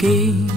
vergehen.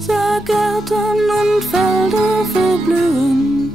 Sah Gärten und Felder verblühen,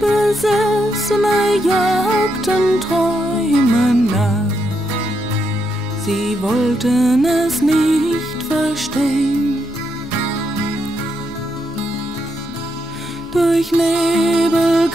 Besessene jagten Träume nach. Sie wollten es nicht verstehen. Durch Nebel,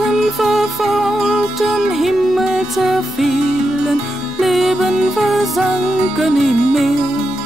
Welten verfolgten, Himmel zerfielen, Leben versanken im Meer.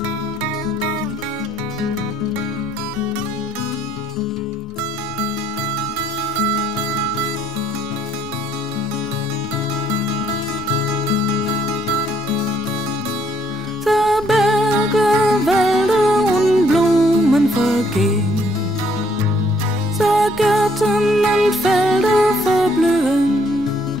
Sah Gärten und Felder verblühen.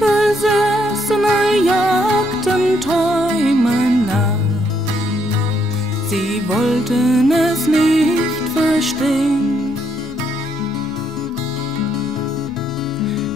Besessene jagten Träume nach. Sie wollten es nicht verstehen.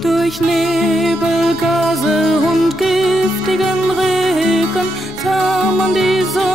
Durch Nebel, Gase und giftigen Regen sah man die Sonne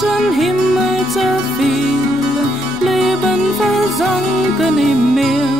verfolgten, Himmel zerfielen, Leben versanken im Meer.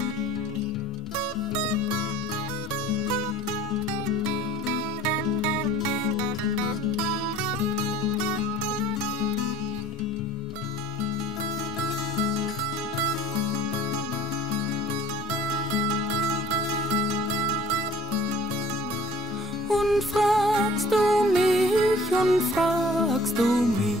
Und fragst du mich und fragst du mich,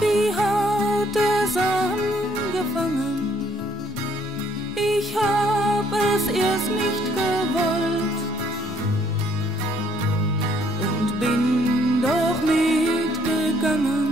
wie hat es angefangen? Ich hab es erst nicht gewollt und bin doch mitgegangen.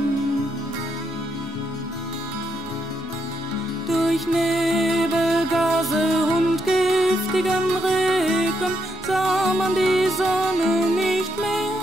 Durch Nebel, Gase und giftigen Regen sah man die Sonne nicht mehr.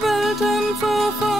Welten verfallten